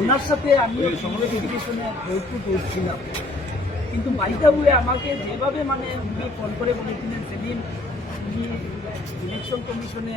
ওনার সাথে আমি ইনভেস্টিগেশনে বৈঠক করছিলাম কিন্তু বাইটা হয়ে আমাকে যেভাবে মানে উনি ফোন করে বলেছিলেন, সেদিন উনি ইলেকশন কমিশনে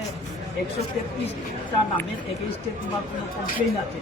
একশো তেত্রিশটা নামের এগেনস্টে তোমার কোনো কমপ্লেন আছে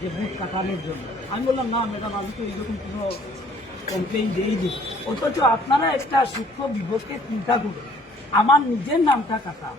যে ভোট কাটানোর জন্য। আমি বললাম, না ম্যাডাম আমি তো এরকম কোনো কমপ্লেন দিয়েই দিই অথচ আপনারা একটা সূক্ষ্ম বিভক্তি চিন্তা করুন। আমার নিজের নামটা কাটা।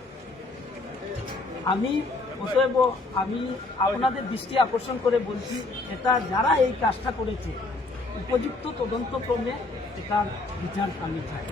আমি অতএব আমি আপনাদের দৃষ্টি আকর্ষণ করে বলছি, এটা যারা এই কাজটা করেছে, উপযুক্ত তদন্তক্রমে এটার বিচার আমি চাই।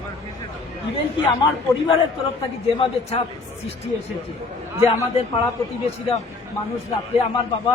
ইভেন কি আমার পরিবারের তরফ থেকে যেভাবে ছাপ সৃষ্টি এসেছে, যে আমাদের পাড়া প্রতিবেশীরা মানুষ রাত্রে আমার বাবা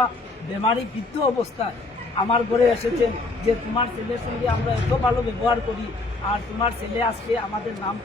বেমারি বৃদ্ধ অবস্থায় আমার ঘরে এসেছেন, যে তোমার ছেলের সঙ্গে আমরা এত ভালো ব্যবহার করি, আর তোমার ছেলে আজকে আমাদের নাম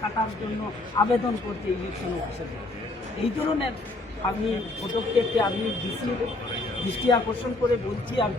কাটার জন্য আবেদন করতে ইলেকশন অফিসে এই ধরনের আমি পদক্ষেপে আমি ডিসির দৃষ্টি আকর্ষণ করে বলছি আর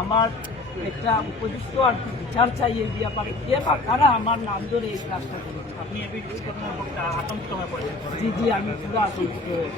আমার একটা উপযুক্ত আর কি বিচার চাই এই ব্যাপারে। কে বা কারা আমার নাম ধরে এই কাজটা করেছে আপনি জি জি আমি পুরো আতঙ্কিত হয়ে।